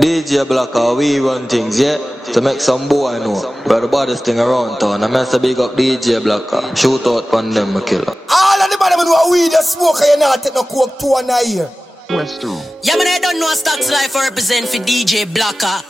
DJ Blacker, we run things, yeah? To make some boy know. We're the baddest thing around town. I must big up DJ Blacker. Shoot out pan them, killer. All of the bad men know we the smoke and you not take no coke two and a year. Yeah, man, I don't know what Stocks Life represent for DJ Blacker.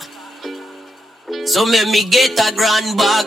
So let me get a grand bag.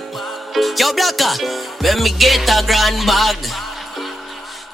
Yo, Blacker, let me get a grand bag.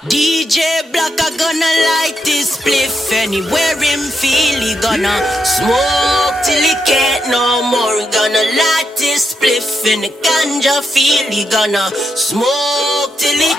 DJ Black Blacker gonna light this spliff anywhere him feel he gonna smoke till he can't no more. He gonna light this spliff in the ganja feel he gonna smoke till he.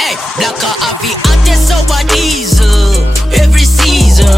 Hey, Blacker have the hottest sour diesel every season.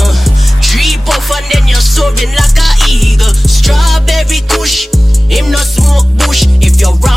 Three puff and then you're soaring like a eagle. Strawberry kush, him no smoke bush. If you ramp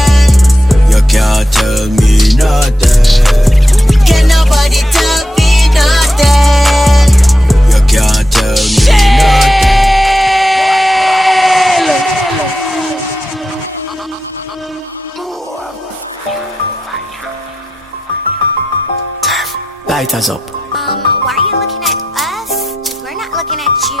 Lighters up. Um, why are you looking at us? We're not looking at you.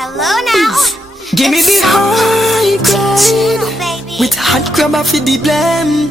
Hello now. Give me the high grade baby. with hot grabber for the blame.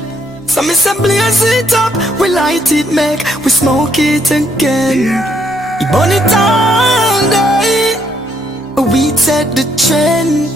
So me say blaze it up, we light it, make we smoke it again. We burn it all day. We set the trend.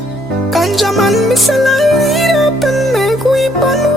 Ganja man, me say light up and make we burn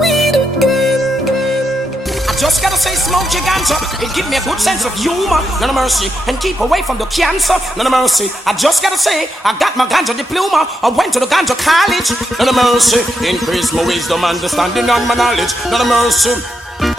weed again. I just gotta say, smoke your ganja. It give me a good sense of humor, none of mercy, and keep away from the cancer, none of mercy. I just gotta say, I got my ganja diploma. I went to the ganja college, none of mercy. Increase my wisdom, understanding, and my knowledge, none of mercy.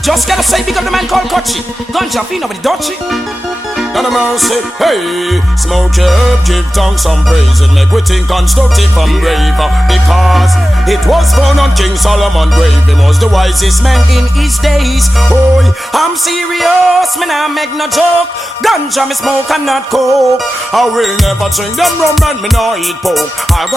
Just gotta say, because the man called Kochi, ganja fiend over the dutchy. None of mercy, hey, smoke your herb, give tongues some praise and make we think constructive and brave. Because it was found on King Solomon grave, he was the wisest man in his days. Boy, I'm serious, man, I make no joke. Ganja me smoke and not coke. I will never drink them rum and me no eat pork. I go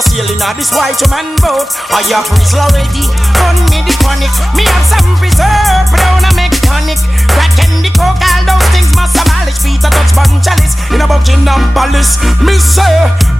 sailing at this white man boat. I have freeze already, on me the chronic. Me have some preserve, but I make tonic. Crack candy, coke, all those things must abolish. Feet a bun chalice in a Buckingham Palace. Me say,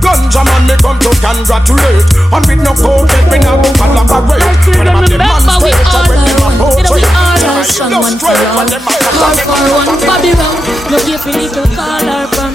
ganja man, me come to congratulate. And with no coke, me not go collaborate. When I'm at the man Remember we all when are them a one, you know we all Yeah, are I strong look one for all. when them a All for one, Bobby round, no give a little call or from.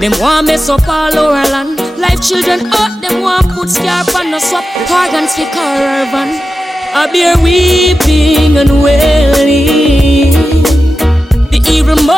Them want mess up all our land. Life children out, them want put scarf on no swap. Organs for caravan. I bear weeping and wailing.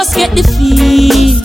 Must get defeat.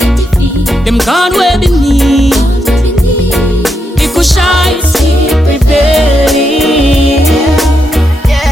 Them gone where beneath. The Kushites keep prevailing.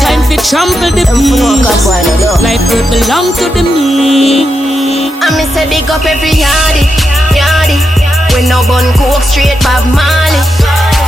Time for trample the beast. Life will belong to the me. I me say big up every yardie, yardie. We no bun coke straight Bob Marley.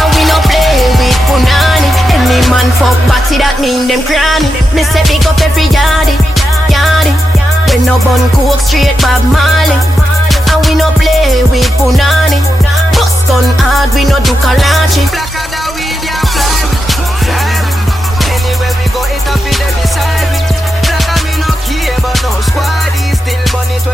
And we no play with punani. Any man fuck party that mean them cranny. Me say big up every. We no bun coke straight Bob Marley.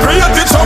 So it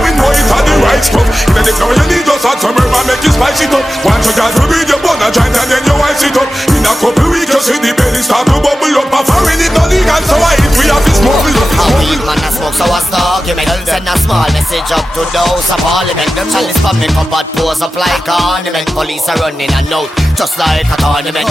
to the House of Parliament. Them chalice from me cupboard pose up like ornament. Police are running and out just like a tournament.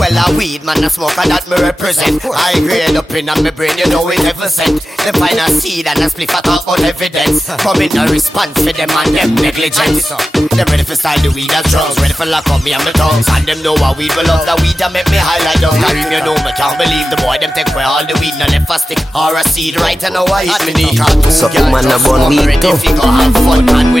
Well a weed man a smoke and that me represent. I grade up in on me brain you know it heaven sent. They find a seed and a spliff I talk about evidence. Come in a response for them and them negligence. Them ready for style the weed as drugs Ready for lock up me and my tongues. And them know how weed will love the weed that make me high highlight down Carry me know me can't believe the boy them take away all the weed No left a stick. Or a seed right and now I hit me knee So man a bun weed too go have fun and we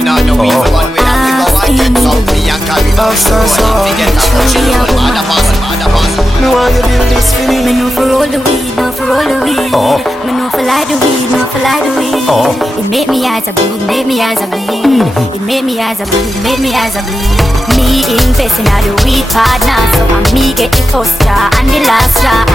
not know we for one. We have to go and get some me and carry. Oh, so so. We get a bunch of mother boss, mother boss. Me want you build this for me. Me know for roll the weed, know for roll the weed. Oh. Me know for light the weed, know for light the weed. Oh. It make me eyes a bleed, make me eyes a bleed. Mm-hmm. It make me eyes a bleed, make me eyes a bleed. Me invest in all the weed partner, so I me get the first straw and the last straw.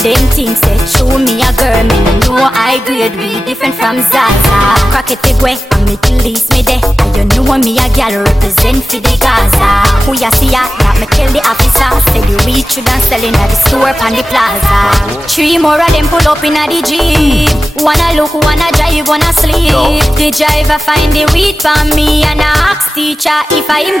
Them things say show me a girl, me no know I grade weed different from Zaza. Crack it the way, and me police me there. And you know me a gal represent for the Gaza. Who ya see ya, that me kill the officer. Say the weed should and selling at the store on the plaza. Three more of them pull up in a the jeep. Wanna look, wanna drive, wanna sleep. The driver find the weed for me and I ask teacher if I him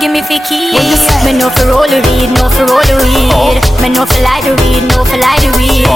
give me fi keys. Me know for roll the weed, no for roll the weed. Me know for light the weed, know for light the weed.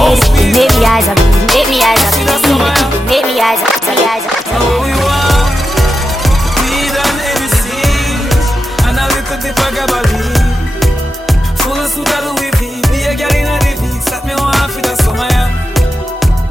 Make me eyes up, make me eyes up, make me eyes up, make me eyes up. We want weed and anything, and a little bit of gabardine. Full suit of Louis V, be a girl in a the beats that me want for the summer. Yeah.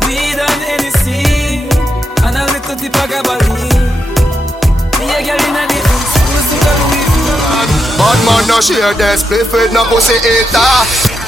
Weed and anything, and a little bit of gabardine. Be a girl in a the beats, full suit of Louis V. Bad man no share their split with no pussy eater.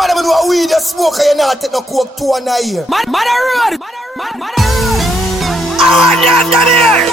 Man who know weed you smoke you not take no coke two and a year. Mother road. I want down here.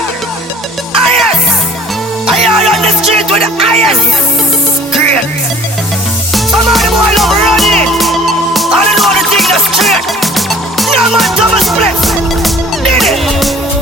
Ah yes. I are on the street with the highest. Great. Some of the boy love running it. I don't know the thing that's straight. No man Thomas Split.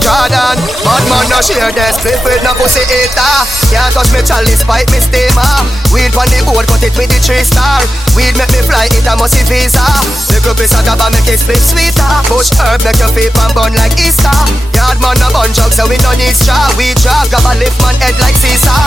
Jordan, bad man no share their split with no pussy eater. Can't touch me chalice, pipe me steamer. Weed on the board, cut it with the three star. Weed make me fly, it a musty visa. Little piece of gaba make it split sweeter. Push herb make your feet and burn like Easter. Yard man no bun jug, so we no need straw. We drag, gaba lift man head like Caesar.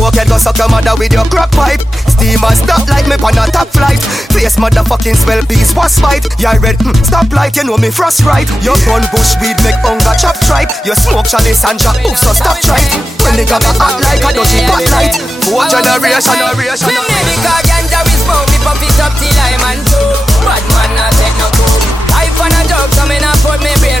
Head go suck your mother with your crack pipe. Steamer stop like me on a top flight. Face motherfucking swell piece was fight. Yeah red, mm, stop light, you know me frost right. Your gun bush weed make hunger chop tripe. You smoke chalice and drop oof, so stop try. When the gaba act like a dodgy spotlight. Four generation, generation. Me maybe cause ganja we smoke Me pump it up till I'm on two Bad man not take no coke Life on a joke So me not put me brain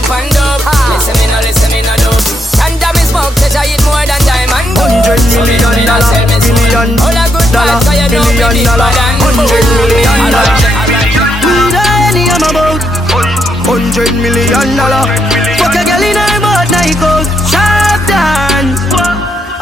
pan dope Listen me no, listen me no dope Ganja me smoke Says I eat more than diamond Hundred million dollar, million All a good dollar, vibes So you know me million deeper dollar, hundred million dollar. Alright. Weed any I'm about Hundred million dollar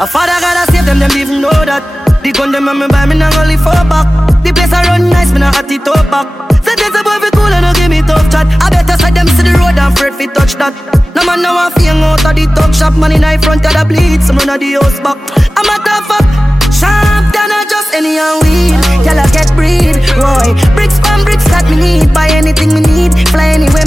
A father gotta save them, them even know that. The gun them and me buy me not only four back The place I run nice, me not hot it up back. Say this a boy fi cool and no give me tough chat. I better side them see the road and afraid fi touch that. No man now a fing out of the talk shop. Man in the front of the bleed, some of the house back. I'm a tough up Sharp than a just any and weed. Y'all a get breed, boy. Bricks from bricks that me need. Buy anything me need Fly anywhere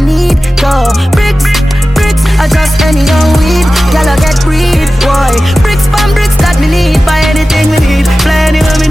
me need. Go. Bricks, bricks I just any and weed. Y'all a get breed, boy. Bricks me need Buy anything me need. Fly anywhere me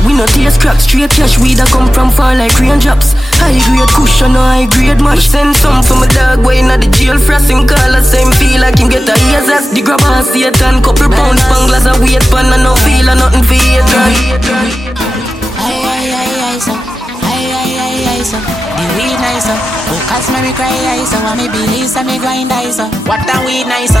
No taste crack, straight cash weed that come from far like raindrops. High grade cushion, no high grade match. Send some for my dog way in the jail frosting color. Same feel like him get a ears as the grab and Satan. Couple pounds, banglas a weight pan and no feel and nothing it. Aye, aye, aye, aye, so. Aye, aye, aye, so. The weed nicer. Oh, cause me cry, so. Want me believe, so me grind, so. What the weed nicer.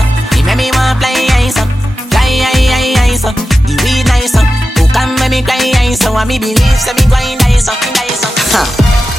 It make me want play, so. Fly, aye, aye, aye, so. The weed nicer. Oh, can make me cry, aye, so. Want me believe, so me grind, aye, so. Aye, so.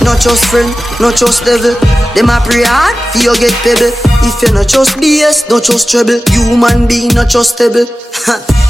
Not just friend, not just devil. Them a pray hard, for you get pebble. If you not trust BS, not trust trouble. Human being not trustable.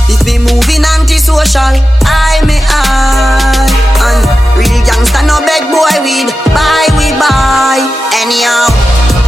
if me moving antisocial, I may I. And real gangsta no beg boy weed, buy we buy. Anyhow,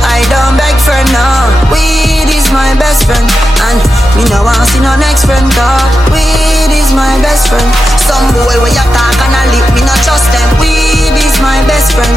I don't beg friend now. Weed is my best friend, and me no want see no next friend. Cause weed is my best friend. Some boy where you talk and I lip, me not trust them. Weed is my best friend.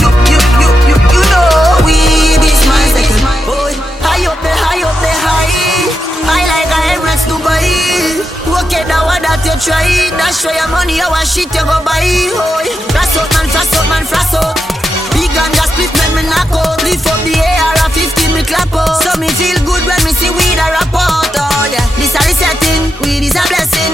You, you, you, you, you know, weed is my second. Boy, high up there, high up there, high. High like a Emirates Dubai. Okay, that what that you try. That's why your money, our shit you go buy. Boy, frost out man, frost out man, frost out. Big and just split when me knock out. Lift up the AR at 15 me clap out. So me feel good when me see weed a rap out. Oh yeah, this a the setting. Weed is a blessing.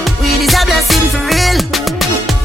Weed is a blessing for real.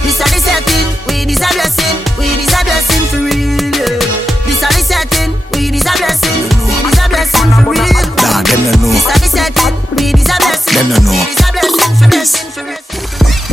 This a the setting. Weed is a blessing. Weed is a blessing for real. yeah. This a the setting. Weed is a blessing. Weed is a blessing for real. Nah, them no know. This a the setting. Weed is a blessing. Them no know. Weed is a blessing for blessing for real.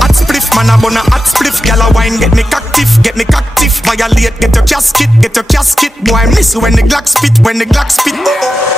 Hot spliff, man, I wanna hot spliff. Gyal a wine, get me active, get me active. Violate, get your casket, get your casket. Boy, I miss when the Glock spit, when the Glock spit.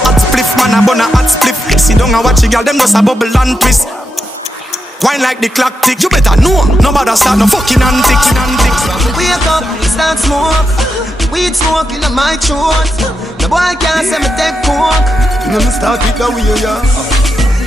Hot spliff, man, I wanna hot spliff. See, don't I watch a gyal, them just a bubble and twist. Wine like the clock tick, you better know. Nobody start no fucking antics. antics. Wake up, start smoke. Weed smoke in my throat. The boy can't say me take coke. You know me start with the way, yeah.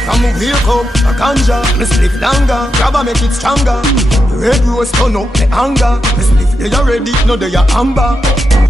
Come wake up, a ganja, me split longer, grab make it stronger. The red rose turn up me anger. Me split they are ready, no they are amber.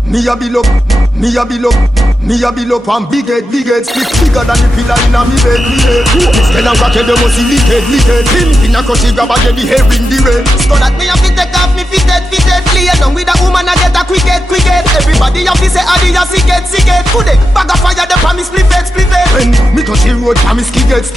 Me a bill up, me a bill up, me a bill up and big head, big head, split bigger than the pillar in a me bed, me head. Me spell and crack head, they must see liquid, liquid. Pin in a crush, grab a get the hair in the red. So that me a fit take off me fitted, fitted, play down with a woman I get a quick head, quick head. Everybody have to say adi a siget, siget. Today, bag of fire, the me split head, split head. When me touch the road, me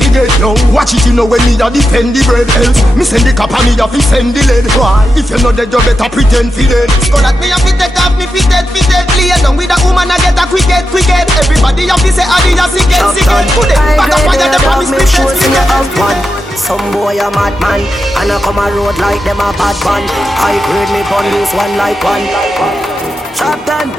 skiget, skiget. Yo, watch it, you know when me a defend the bread. Else, me send the cap and me a fi send the lead. Why? If you know that you better pretend fi dead. So that me a fit take off me fitted, fitted, play down with a woman I get a quick head, quick head. Everybody have to say adi a siget, siget. Today, bag of fire, the me split head, split head. Some boy a madman And I come a road like them a bad man I grade me pon this one like one Chop done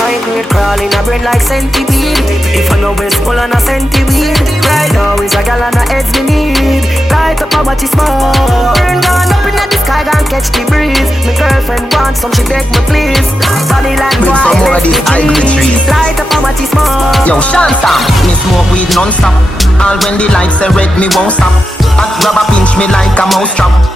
High grade crawling a brain like centipede. If I know it's full on a centipede. Right now is a gal and a heads me need. Light up a watch it small Burn down up in the sky and catch the breeze. My girlfriend wants some she beg me please. Body like Bring some more of boy these high grade trees. Light up a watch it small Yo, Shanta, me smoke weed non-stop. All when the lights are red, me won't stop. Hot grabber pinch me like a mouse trap.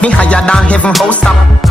Me higher than heaven house top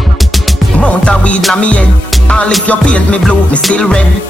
Mount a weed na me head. All if you paint me blue, me still red.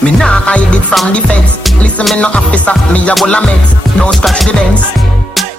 Me nah hide it from the feds Listen me no officer, me a wall a meds Don't scratch the dents.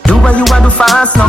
Do what you a do fast now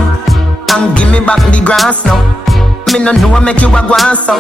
And give me back the grass now. Me no know make you a on so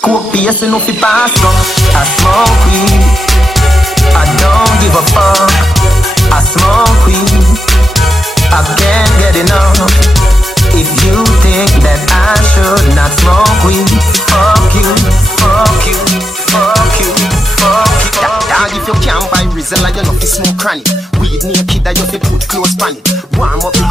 Coke paste no fi pass go I smoke weed. I don't give a fuck.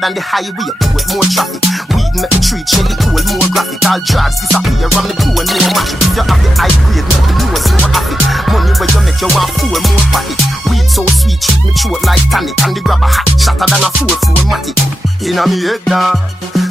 Than the highway, put more traffic. Weed make the treat shelly cool, more graphic. All drugs disappear from the pool, no match. If you have the high grade, make the nose more happy. Money where you make you want four more pocket. Weed so sweet, treat me throat like tonic. And the grab a hot shatter than a four four matic. Inna me head dog,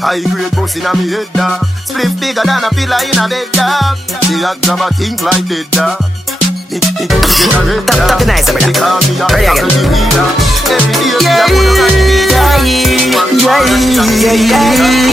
high grade boss inna me head dog. Split bigger than a pillar in a bed dog. The hot grab a think like dead dog. Tap tap the nice. Ready again. Yeah, yeah, yeah,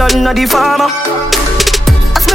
on the farmer. As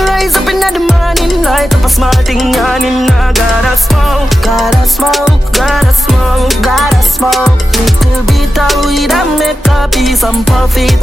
the morning, light a small thing him. Now gotta smoke, gotta smoke, gotta smoke, gotta smoke. Little bit of weed and and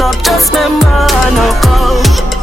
up. Just remember, no go.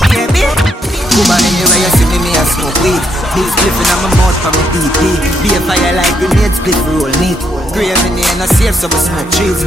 Baby. Cuba anywhere you see me, me a smoke weed Big spliff in my mouth from a DP Be a fire like grenade, split roll neat Crazy in the end, I save so we smoke trees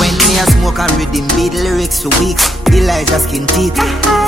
When me a smoke and reading beat lyrics for weeks Elijah skin teeth.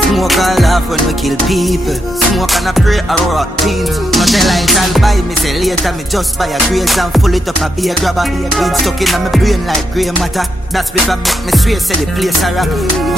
Smoke all laugh when we kill people. Smoke and I pray I rock teams. No tell I I'll buy me say later me just buy a graze and full it up a beer grabber. Weed stuck in my brain like grey matter. That's because make me swear say the place a rock.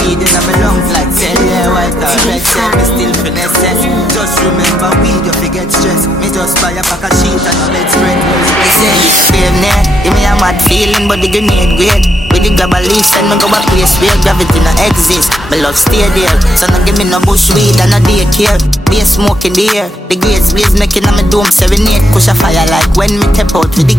Weed in my lungs like cell yeah white or red cell. Me still finesse Just remember weed you forget stress. Me just buy a pack of sheet and a bedspread. Me say same net. Give me a mad feeling but the grenade great. With the grab a leaf, send me go a place where gravity no exist. My love stay there, so no give me no bush weed and no daycare. Be a smoke in the air, the gates blaze making on my dome serenade. Push a fire like when me tap out with the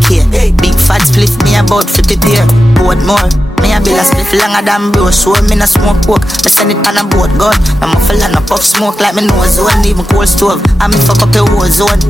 key. Big fat split me about 50 pair, boat more. Me a bill a split longer than bro, so me no smoke coke. Me send it on a boat gun. I'm a fella no puff smoke like me nose zone, even cold stove. I me fuck up a war zone.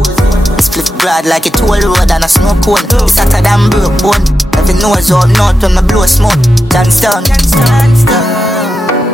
Me split broad like a toll road and a snow cone. It's hotter than broke bone. Every nose up north when me blow smoke. Johnstown.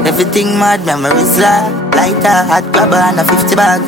Everything mad, memories like lighter, hot grabber and a 50 bag.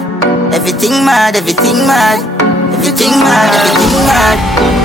Everything mad, everything mad, everything mad, everything mad.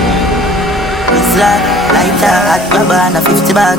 It's like lighter, hot grabber and a 50 bag.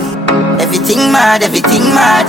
Everything mad, everything mad,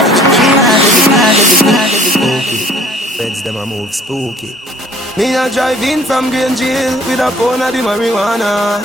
everything mad, everything mad, everything mad, everything mad. Feds them a move spooky. Me a drive in from Green Jail with a pound of the marijuana.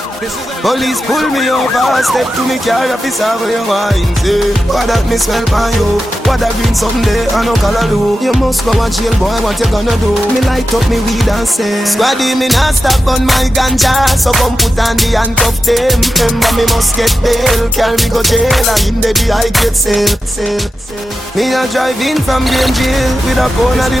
Police pull me over, step to me car, officer where you wine say. What that me smell by you? What that green someday I no color do? You must go a jail, boy. What you gonna do? Me light up me weed and say. Squaddy me not stop on my ganja, so come put on the handcuff them. Remember me must get bail, carry me go jail, and in the I get sale, sale, sale. Me a drive in from Green Jail with a pound of the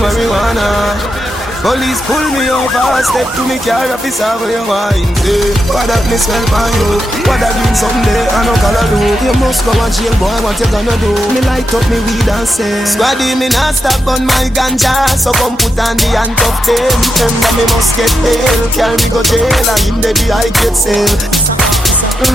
marijuana. Police pull me over, step to me car, officer where you wine. Say What that me smell by you, what that green someday I no color do You must go a jail boy, what you gonna do? Me light up me weed and say Squaddy me not stop on my ganja, so come put on the handcuff them Remember me must get bail, carry me go jail? And the day I get sale.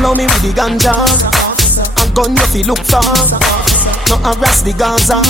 Love me with the ganja, a gun you feel look for No harass the Gaza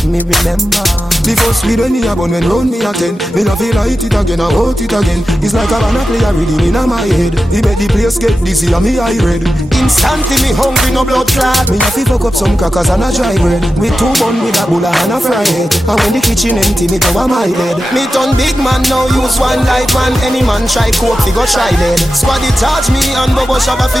me remember. The first weed when me a bun when round me a ten Me no feel light it again, I hold it again. It's like a banana play a rhythm in my head. He make the place get dizzy and me eye red. Instantly me hungry, no blood clot. Me a fi fuck up some crackers and a dry bread. With two bun with a bulla and a fry head. And when the kitchen empty, me go a my bed. Me turn big man now, use one light man. Any man try coke, fi go try dead. Squaddy charge me and Bobo Shabba fi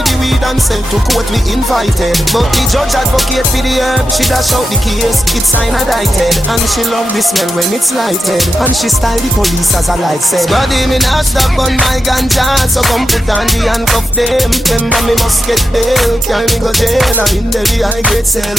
the weed and sell to court we invited. But the judge advocate for the herb She dash out the case, it's signed indicted And she love the smell when it's lighted. And she style the police as I like said Body me not stop on my ganja. So come put on the handcuff them. Remember me must get bail. Carry me go jail? And in the I get sell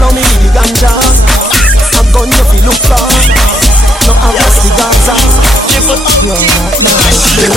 Love me the ganja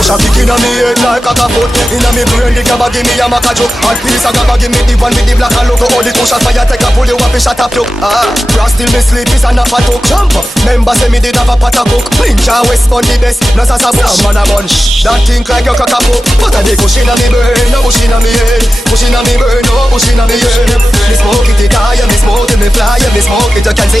Kush a kick inna me head like a kaput Inna me brain the gabba give me a maca joke. Hot piece of gabba give me the one with the black and logo. All the kush a fire take a pull you up and shut up you Ah, cross till me sleep is a nap a talk Jump, member say me did have a pot a cook Ninja West on the best, no sasa bush Man a bunch, that think like you cock a pop But a the kush inna me brain, no bush inna me head. Kush inna me brain, no bush inna me head. Me smoke it, it high, me smoke it, me fly Me smoke it, you can see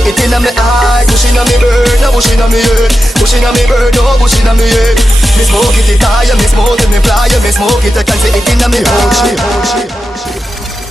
it inna me eye. Kush inna me brain, no bush inna me head. Kush inna me brain, no bush inna me head Me smoke it, it high, me smoke it, me fly Me smoke it, you can see it inna me eye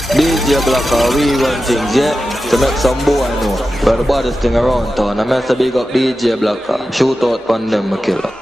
DJ Blocker, uh, we run things, yeah? To make some boy know. We're the baddest thing around town. I mess a big up DJ Blocker. Uh, shoot out on them, a killer.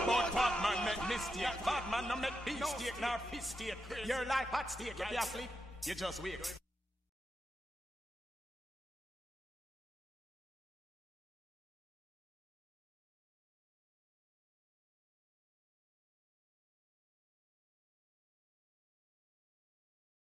Your life hot state, you be asleep, you just wake.